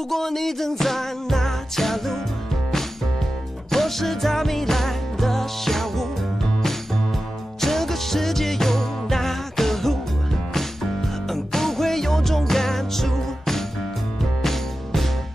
如果你正在那条路，或是大米兰的下午，这个世界有哪个湖嗯，不会有种感触。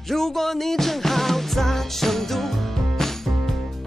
如果你正好在成都，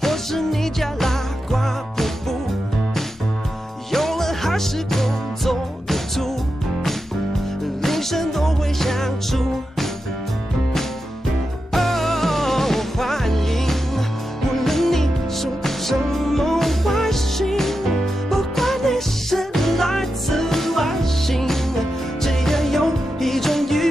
或是你家拉呱瀑布，有了还是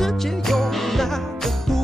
世界有哪个不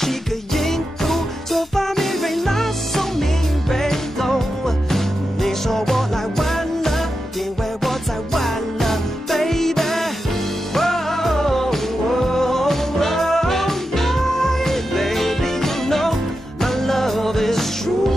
给我几个音符，做发咪瑞拉嗦咪瑞哆。你说我来晚了，因为我在晚了，baby。Oh, oh, oh, yeah, baby, you know my love is true.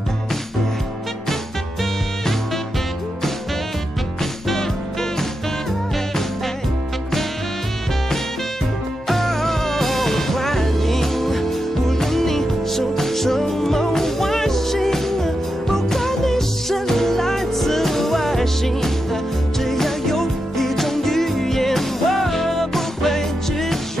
心的，只要有一种语言我不会拒绝，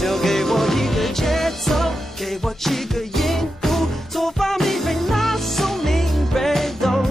就给我一个节奏，给我几个音符，做发你飞那送命被动。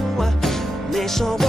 你说我